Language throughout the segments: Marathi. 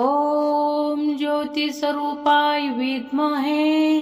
ॐ ज्योतिस्वरूपाय विद्महे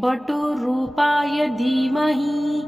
बटुरूपाय धीमहि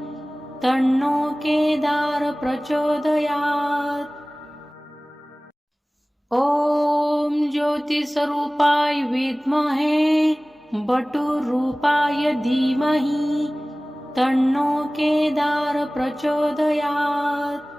तन्नो केदार प्रचोदयात्। ॐ ज्योतिस्वरूपाय विद्महे बटुरूपाय धीमहि तन्नो केदार प्रचोदयात्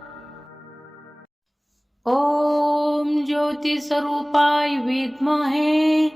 ॐ ज्योतिस्वरूपाय विद्महे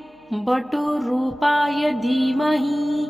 बटुरूपाय धीमहि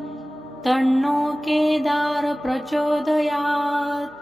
तन्नो केदार प्रचोदयात्।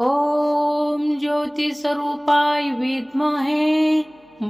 ॐ ज्योतिस्वरूपाय विद्महे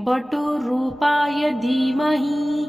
बटुरूपाय धीमहि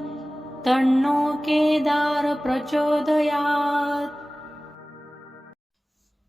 तन्नो केदार प्रचोदयात्।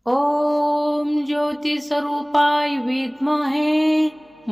ॐ ज्योतिस्वरूपाय विद्महे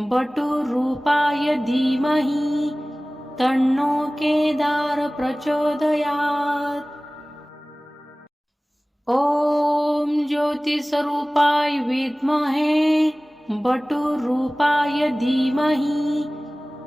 बटुरूपाय धीमहि तन्नो केदार प्रचोदयात्। ॐ ज्योतिस्वरूपाय विद्महे बटुरूपाय धीमहि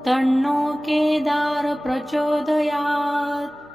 तन्नो केदार प्रचोदयात्।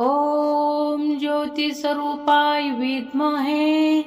ॐ ज्योतिस्वरूपाय विद्महे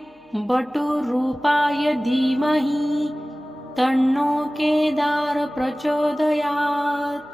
बटुरूपाय धीमहि तन्नो केदार प्रचोदयात्।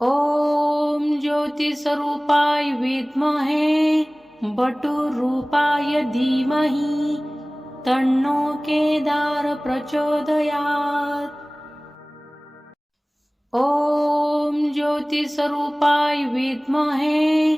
ॐ ज्योतिस्वरूपाय विद्महे बटुरूपाय धीमहि तन्नो केदार प्रचोदयात्। ॐ ज्योतिस्वरूपाय विद्महे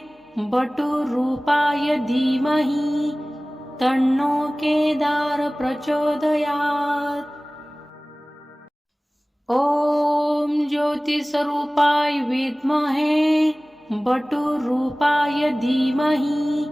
बटुरूपाय धीमहि तन्नो केदार प्रचोदयात्। ॐ ज्योतिस्वरूपाय विद्महे बटुरूपाय धीमहि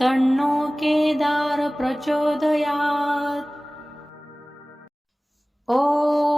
तन्नो केदार प्रचोदयात्। ॐ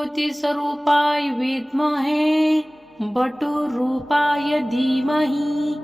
ज्योतिस्वरूपाय विद्महे बटुरूपाय धीमहि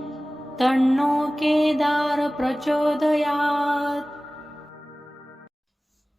तन्नो केदार प्रचोदयात्।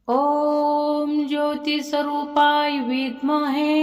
ॐ ज्योतिस्वरूपाय विद्महे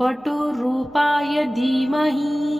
बटुरूपाय धीमहि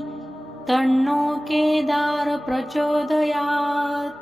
तन्नो केदार प्रचोदयात्।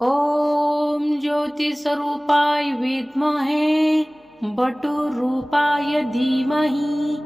ॐ ज्योतिस्वरूपाय विद्महे बटुरूपाय धीमहि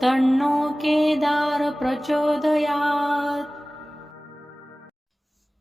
तन्नो केदार प्रचोदयात्।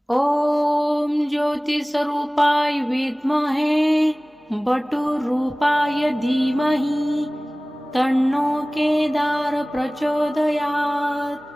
ॐ ज्योतिस्वरूपाय विद्महे बटुरूपाय धीमहि तन्नो केदार प्रचोदयात्।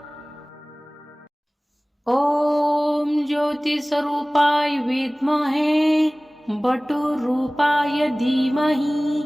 ॐ ज्योतिस्वरूपाय विद्महे बटुरूपाय धीमहि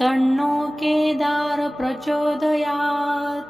तन्नो केदार प्रचोदयात्।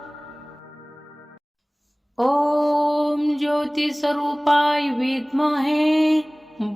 ॐ ज्योतिस्वरूपाय विद्महे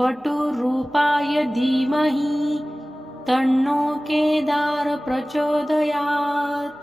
बटुरूपाय धीमहि तन्नो केदार प्रचोदयात्।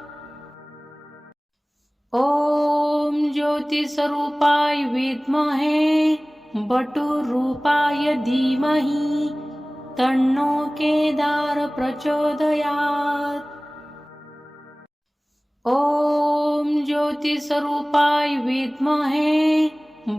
ॐ ज्योतिस्वरूपाय विद्महे बटुरूपाय धीमहि तन्नो केदार प्रचोदयात्। ॐ ज्योतिस्वरूपाय विद्महे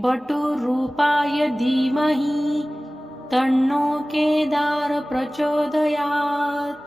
बटुरूपाय धीमहि तन्नो केदार प्रचोदयात्।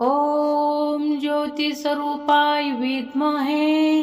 ॐ ज्योतिस्वरूपाय विद्महे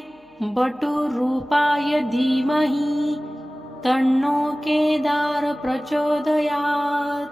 बटुरूपाय धीमहि तन्नो केदार प्रचोदयात्।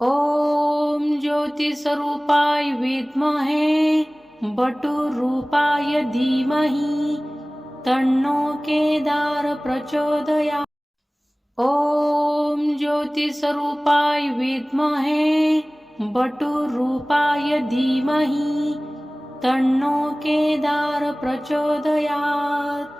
ॐ ज्योतिस्वरूपाय विद्महे बटुरूपाय धीमहि तन्नो केदार प्रचोदयात्। ॐ ज्योतिस्वरूपाय विद्महे बटुरूपाय धीमहि तन्नो केदार प्रचोदयात्।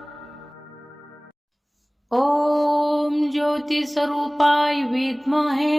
ॐ ज्योतिस्वरूपाय विद्महे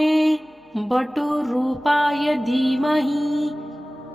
बटुरूपाय धीमहि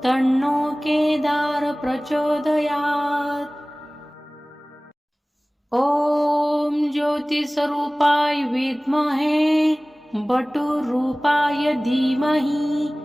तन्नो केदार प्रचोदयात्। ॐ ज्योतिस्वरूपाय विद्महे बटुरूपाय धीमहि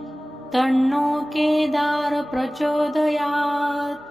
तन्नो केदार प्रचोदयात्।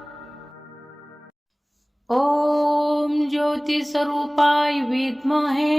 ॐ ज्योतिस्वरूपाय विद्महे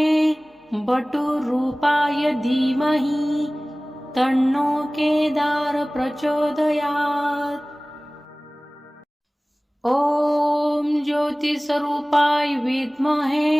बटुरूपाय धीमहि तन्नो केदार प्रचोदयात्। ॐ ज्योतिस्वरूपाय विद्महे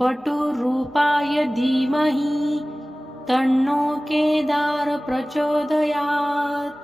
बटुरूपाय धीमहि तन्नो केदार प्रचोदयात्।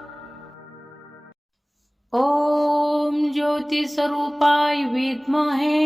ॐ ज्योतिस्वरूपाय विद्महे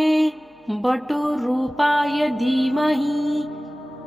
बटुरूपाय धीमहि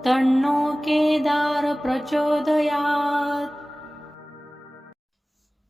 तन्नो केदार प्रचोदयात्।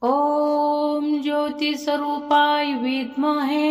ॐ ज्योतिस्वरूपाय विद्महे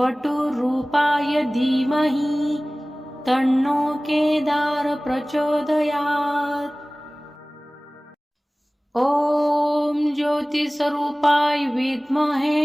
बटुरूपाय धीमहि तन्नो केदार प्रचोदयात्। ॐ ज्योतिस्वरूपाय विद्महे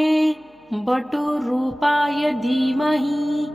बटुरूपाय धीमहि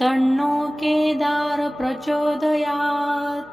तन्नो केदार प्रचोदयात्।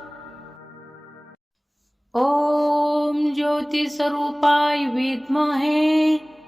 ॐ ज्योतिस्वरूपाय विद्महे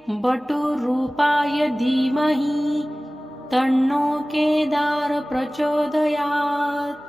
बटुरूपाय धीमहि तन्नो केदार प्रचोदयात्।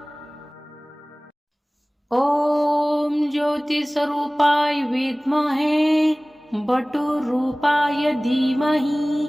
ॐ ज्योतिस्वरूपाय विद्महे बटुरूपाय धीमहि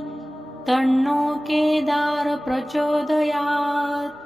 तन्नो केदार प्रचोदयात्।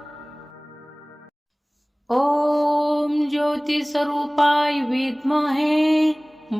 ॐ ज्योतिस्वरूपाय विद्महे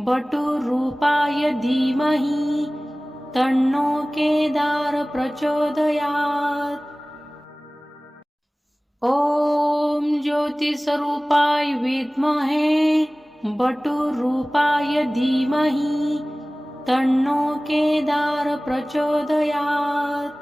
बटुरूपाय धीमहि तन्नो केदार प्रचोदयात्। ॐ ज्योतिस्वरूपाय विद्महे बटुरूपाय धीमहि तन्नो केदार प्रचोदयात्।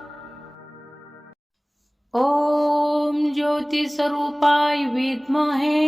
ॐ ज्योतिस्वरूपाय विद्महे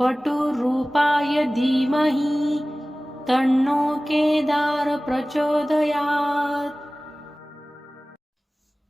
बटुरूपाय धीमहि तन्नो केदार प्रचोदयात्।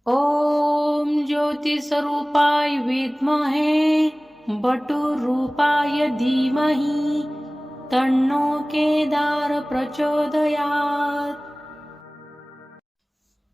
ॐ ज्योतिस्वरूपाय विद्महे बटुरूपाय धीमहि तन्नो केदार प्रचोदयात्।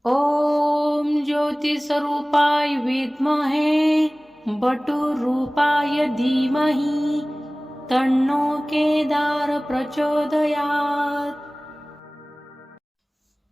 ॐ ज्योतिस्वरूपाय विद्महे बटुरूपाय धीमहि तन्नो केदार प्रचोदयात्।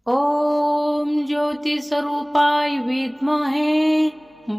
ॐ ज्योतिस्वरूपाय विद्महे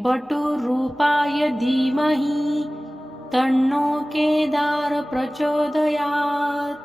बटुरूपाय धीमहि तन्नो केदार प्रचोदयात्।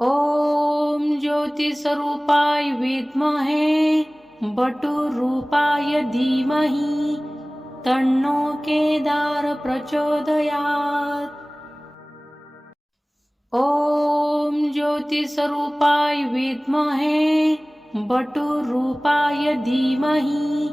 ॐ ज्योतिस्वरूपाय विद्महे बटुरूपाय धीमहि तन्नो केदार प्रचोदयात्। ॐ ज्योतिस्वरूपाय विद्महे बटुरूपाय धीमहि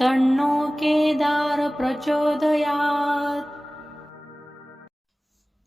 तन्नो केदार प्रचोदयात्।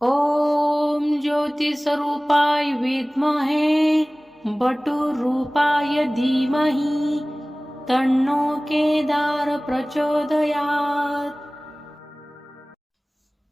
ॐ ज्योतिस्वरूपाय विद्महे बटुरूपाय धीमहि तन्नो केदार प्रचोदयात्।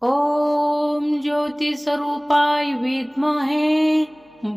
ॐ ज्योतिस्वरूपाय विद्महे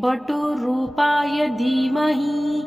बटुरूपाय धीमहि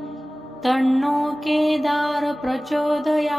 तन्नो केदार प्रचोदया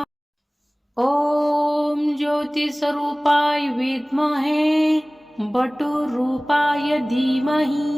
ॐ ज्योतिस्वरूपाय विद्महे बटुरूपाय धीमहि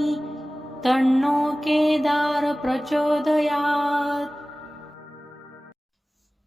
तन्नो केदार प्रचोदयात्।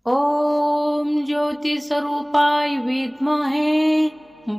ॐ ज्योतिस्वरूपाय विद्महे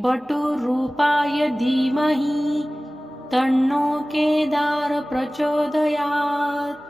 बटुरूपाय धीमहि तन्नो केदार प्रचोदयात्।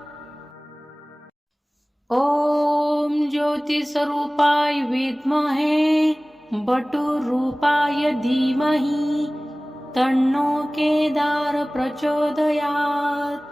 ॐ ज्योतिस्वरूपाय विद्महे बटुरूपाय धीमहि तन्नो केदार प्रचोदयात्।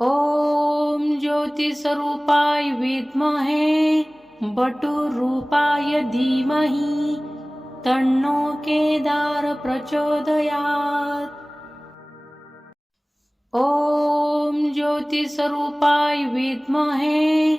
ॐ ज्योतिस्वरूपाय विद्महे बटुरूपाय धीमहि तन्नो केदार प्रचोदयात्। ॐ ज्योतिस्वरूपाय विद्महे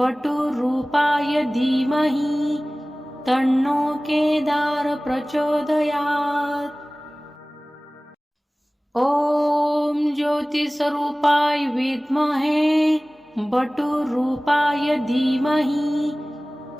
बटुरूपाय धीमहि तन्नो केदार प्रचोदयात्। ॐ ज्योतिस्वरूपाय विद्महे बटुरूपाय धीमहि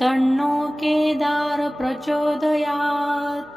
तन्नो केदार प्रचोदयात्।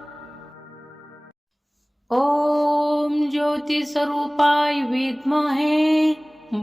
ॐ ज्योतिस्वरूपाय विद्महे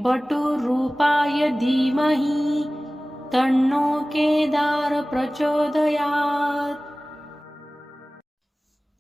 बटुरूपाय धीमहि तन्नो केदार प्रचोदयात्।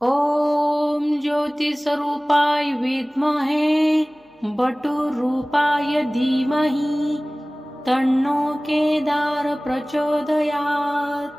ॐ ज्योतिस्वरूपाय विद्महे बटुरूपाय धीमहि तन्नो केदार प्रचोदयात्।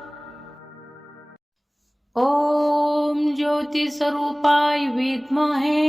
ॐ ज्योतिस्वरूपाय विद्महे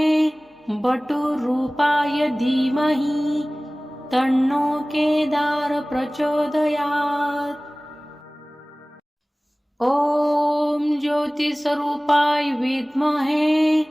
बटुरूपाय धीमहि तन्नो केदार प्रचोदयात्। ॐ ज्योतिस्वरूपाय विद्महे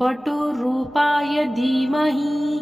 बटुरूपाय धीमहि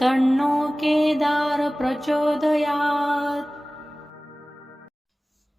तन्नो केदार प्रचोदयात्।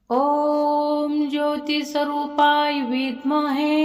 ॐ ज्योतिस्वरूपाय विद्महे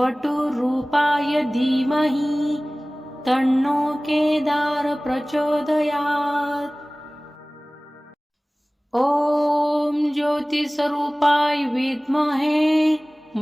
बटुरूपाय धीमहि तन्नो केदार प्रचोदयात्। ॐ ज्योतिस्वरूपाय विद्महे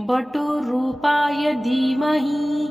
बटुरूपाय धीमहि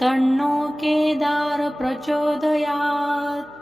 तन्नो केदार प्रचोदयात्।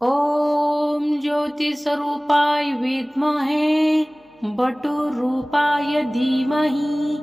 ॐ ज्योतिस्वरूपाय विद्महे बटुरूपाय धीमहि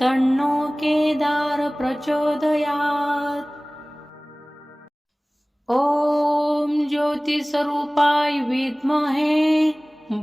तन्नो केदार प्रचोदयात्। ॐ ज्योतिस्वरूपाय विद्महे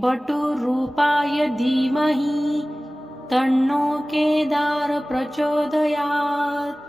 बटुरूपाय धीमहि तन्नो केदार प्रचोदयात्।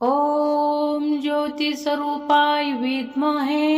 ॐ ज्योतिस्वरूपाय विद्महे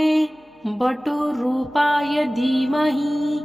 बटुरूपाय धीमहि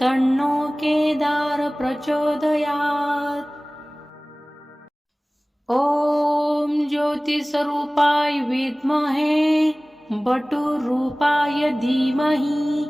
तन्नो केदार प्रचोदयात्। ॐ ज्योतिस्वरूपाय विद्महे बटुरूपाय धीमहि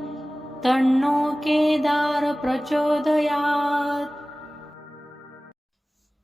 तन्नो केदार प्रचोदयात्।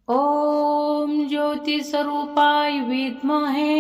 ॐ ज्योतिस्वरूपाय विद्महे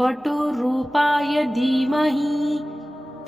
बटुरूपाय धीमहि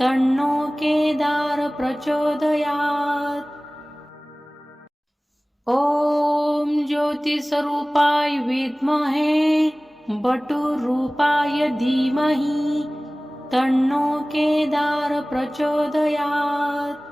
तन्नो केदार प्रचोदयात्। ॐ ज्योतिस्वरूपाय विद्महे बटुरूपाय धीमहि तन्नो केदार प्रचोदयात्।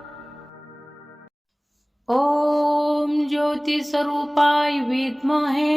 ॐ ज्योतिस्वरूपाय विद्महे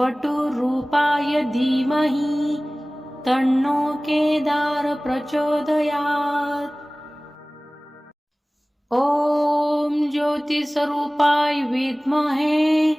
बटुरूपाय धीमहि तन्नो केदार प्रचोदयात्। ॐ ज्योतिस्वरूपाय विद्महे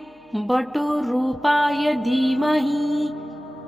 बटुरूपाय धीमहि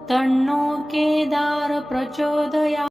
तन्नो केदार प्रचोदया।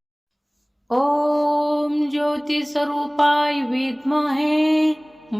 ॐ ज्योतिस्वरूपाय विद्महे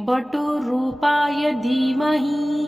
बटुरूपाय धीमहि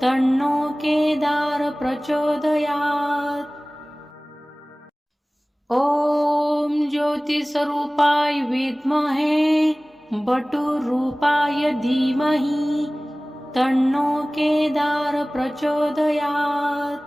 तन्नो केदार प्रचोदयात्। ॐ ज्योतिस्वरूपाय विद्महे बटुरूपाय धीमहि तन्नो केदार प्रचोदयात्।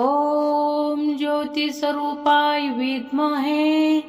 ॐ ज्योतिस्वरूपाय विद्महे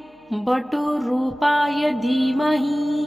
बटुरूपाय धीमहि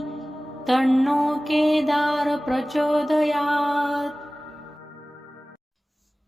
तन्नो केदार प्रचोदयात्।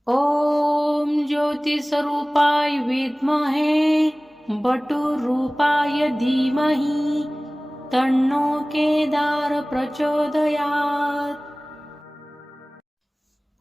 ॐ ज्योतिस्वरूपाय विद्महे बटुरूपाय धीमहि तन्नो केदार प्रचोदयात्।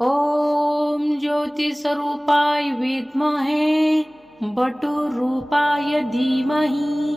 ॐ ज्योतिस्वरूपाय विद्महे बटुरूपाय धीमहि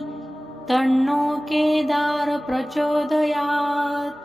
तन्नो केदार प्रचोदयात्।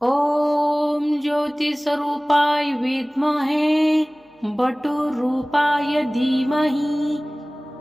ॐ ज्योतिस्वरूपाय विद्महे बटुरूपाय धीमहि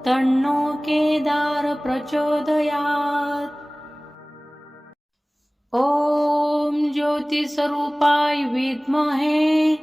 तन्नो केदार प्रचोदयात्। ॐ ज्योतिस्वरूपाय विद्महे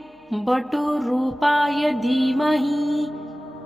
बटुरूपाय धीमहि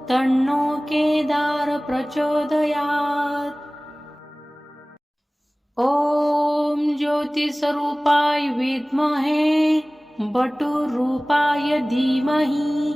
तन्नो केदार प्रचोदयात्। ॐ ज्योतिस्वरूपाय विद्महे बटुरूपाय धीमहि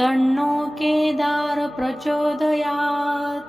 तन्नो केदार प्रचोदयात्।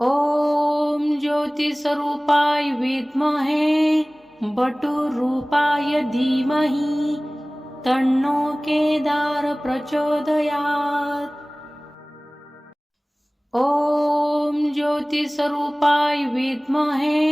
ॐ ज्योतिस्वरूपाय विद्महे बटुरूपाय धीमहि तन्नो केदार प्रचोदयात्। ॐ ज्योतिस्वरूपाय विद्महे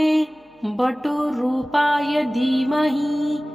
बटुरूपाय धीमहि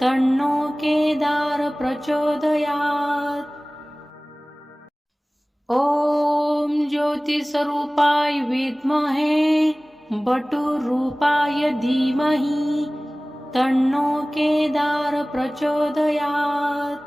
तन्नो केदार प्रचोदयात्। ॐ ज्योतिस्वरूपाय विद्महे बटुरूपाय धीमहि तन्नो केदार प्रचोदयात्।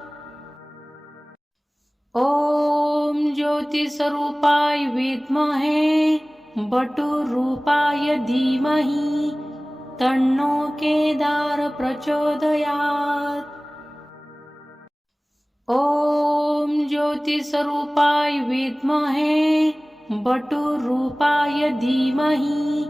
ॐ ज्योतिस्वरूपाय विद्महे बटुरूपाय धीमहि तन्नो केदार प्रचोदयात्। ॐ ज्योतिस्वरूपाय विद्महे बटुरूपाय धीमहि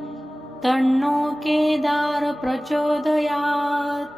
तन्नो केदार प्रचोदयात्।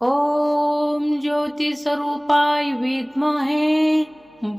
ॐ ज्योतिस्वरूपाय विद्महे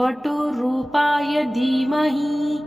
बटुरूपाय धीमहि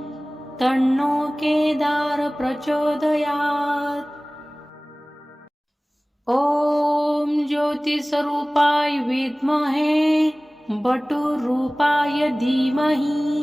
तन्नो केदार प्रचोदयात्। ॐ ज्योतिस्वरूपाय विद्महे बटुरूपाय धीमहि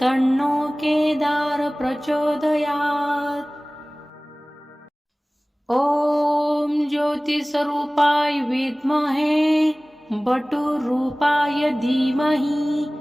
तन्नो केदार प्रचोदयात्। ॐ ज्योतिस्वरूपाय विद्महे बटुरूपाय धीमहि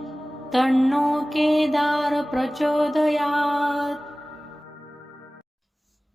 तन्नो केदार प्रचोदयात्।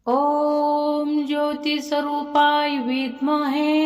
ॐ ज्योतिस्वरूपाय विद्महे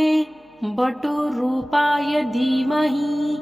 बटुरूपाय धीमहि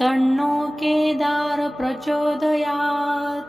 तन्नो केदार प्रचोदयात्।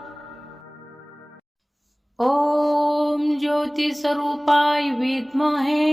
ॐ ज्योतिस्वरूपाय विद्महे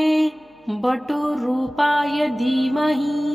बटुरूपाय धीमहि।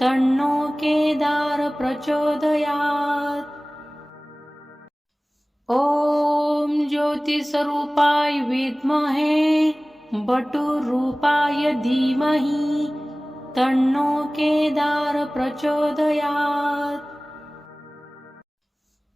तन्नो केदार प्रचोदयात्। ॐ ज्योतिस्वरूपाय विद्महे बटुरूपाय धीमहि तन्नो केदार प्रचोदयात्।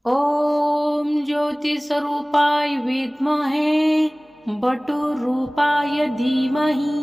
ॐ ज्योतिस्वरूपाय विद्महे बटुरूपाय धीमहि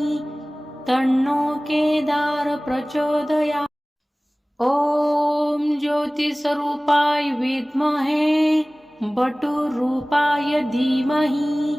तन्नो केदार प्रचोदयात्। ॐ ज्योतिस्वरूपाय विद्महे बटुरूपाय धीमहि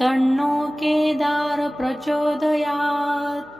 तन्नो केदार प्रचोदयात्।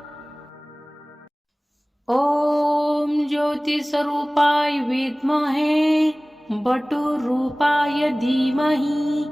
ॐ ज्योतिस्वरूपाय विद्महे बटुरूपाय धीमहि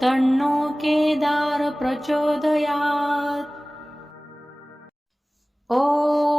तन्नो केदार प्रचोदयात्। ॐ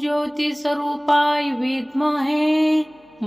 ज्योतिस्वरूपाय विद्महे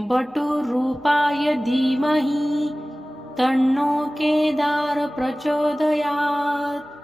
बटुरूपाय धीमहि तन्नो केदार प्रचोदयात्।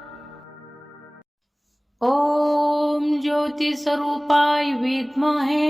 ॐ ज्योतिस्वरूपाय विद्महे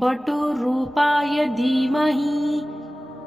बटुरूपाय धीमहि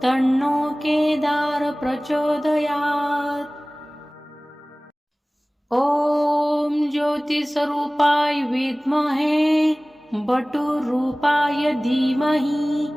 तन्नो केदार प्रचोदयात्। ॐ ज्योतिस्वरूपाय विद्महे बटुरूपाय धीमहि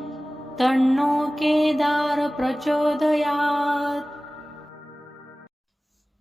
तन्नो केदार प्रचोदयात्।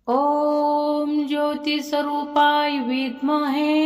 ॐ ज्योतिस्वरूपाय विद्महे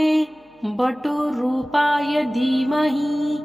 बटुरूपाय धीमहि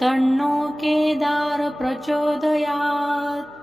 तन्नो केदार प्रचोदयात्।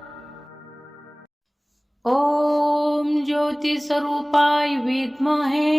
ॐ ज्योतिस्वरूपाय विद्महे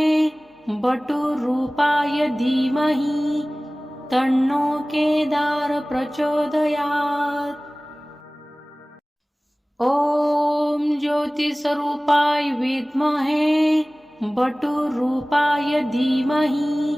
बटुरूपाय धीमहि तन्नो केदार प्रचोदयात्। ॐ ज्योतिस्वरूपाय विद्महे बटुरूपाय धीमहि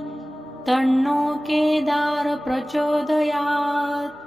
तन्नो केदार प्रचोदयात्।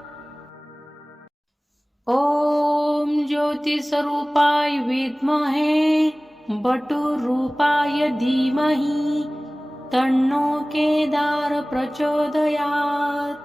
ॐ ज्योतिस्वरूपाय विद्महे बटुरूपाय धीमहि तन्नो केदार प्रचोदयात्।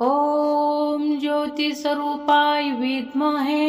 ॐ ज्योतिस्वरूपाय विद्महे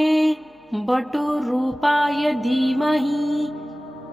बटुरूपाय धीमहि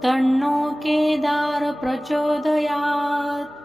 तन्नो केदार प्रचोदयात्।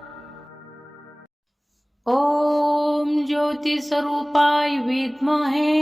ॐ ज्योतिस्वरूपाय विद्महे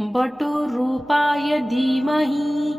बटुरूपाय धीमहि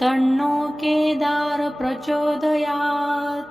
तन्नो केदार प्रचोदयात्।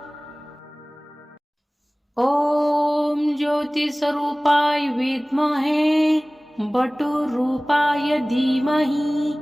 ॐ ज्योतिस्वरूपाय विद्महे बटुरूपाय धीमहि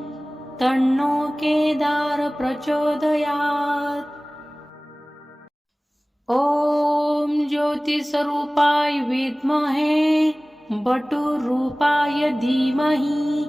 तन्नो केदार प्रचोदयात्। ॐ ज्योतिस्वरूपाय विद्महे बटुरूपाय धीमहि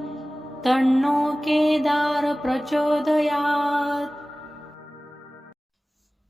तन्नो केदार प्रचोदयात्।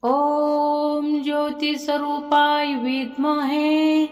ॐ ज्योतिस्वरूपाय विद्महे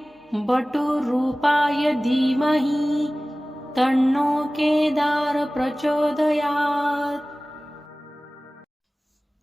बटुरूपाय धीमहि तन्नो केदार प्रचोदयात्।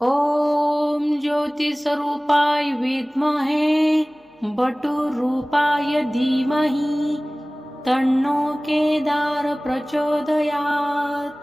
ॐ ज्योतिस्वरूपाय विद्महे बटुरूपाय धीमहि तन्नो केदार प्रचोदयात्।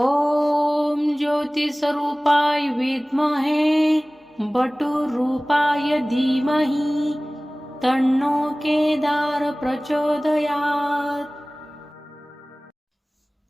ॐ ज्योतिस्वरूपाय विद्महे बटुरूपाय धीमहि तन्नो केदार प्रचोदयात्।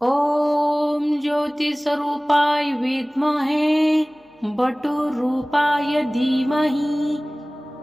ॐ ज्योतिस्वरूपाय विद्महे बटुरूपाय धीमहि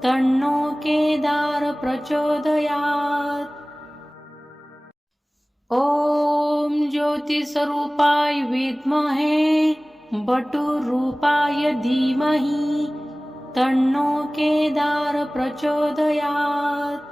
तन्नो केदार प्रचोदयात्। ॐ ज्योतिस्वरूपाय विद्महे बटुरूपाय धीमहि तन्नो केदार प्रचोदयात्।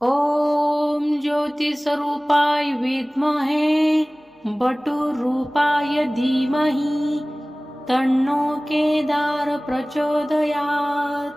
ॐ ज्योतिस्वरूपाय विद्महे बटुरूपाय धीमहि तन्नो केदार प्रचोदयात्।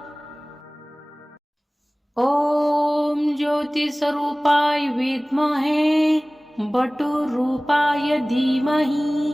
ॐ ज्योतिस्वरूपाय विद्महे बटुरूपाय धीमहि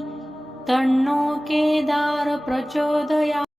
तन्नो केदार प्रचोदयात्।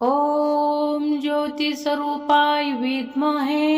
ॐ ज्योतिस्वरूपाय विद्महे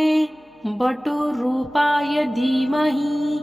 बटुरूपाय धीमहि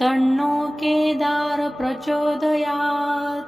तन्नो केदार प्रचोदयात्।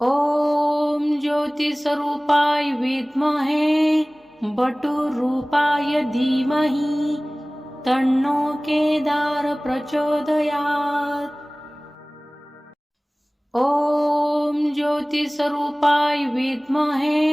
ॐ ज्योतिस्वरूपाय विद्महे बटुरूपाय धीमहि तन्नो केदार प्रचोदयात्। ॐ ज्योतिस्वरूपाय विद्महे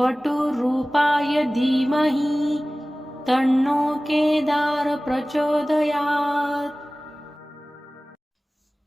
बटुरूपाय धीमहि तन्नो केदार प्रचोदयात्।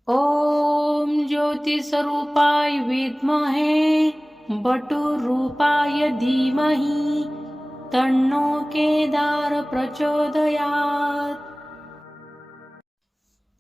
ॐ ज्योतिस्वरूपाय विद्महे बटुरूपाय धीमहि तन्नो केदार प्रचोदयात्।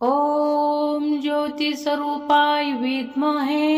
ॐ ज्योतिस्वरूपाय विद्महे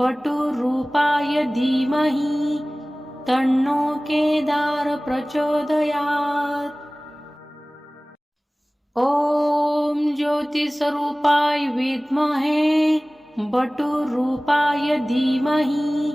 बटुरूपाय धीमहि तन्नो केदार प्रचोदयात्। ॐ ज्योतिस्वरूपाय विद्महे बटुरूपाय धीमहि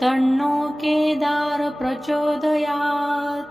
तन्नो केदार प्रचोदयात्।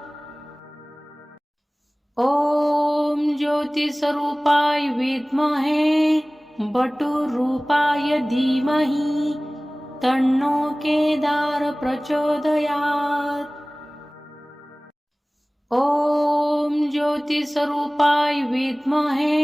ॐ ज्योतिस्वरूपाय विद्महे बटुरूपाय धीमहि तन्नो केदार प्रचोदयात्। ॐ ज्योतिस्वरूपाय विद्महे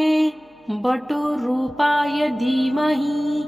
बटुरूपाय धीमहि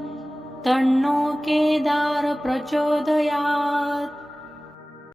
तन्नो केदार प्रचोदयात्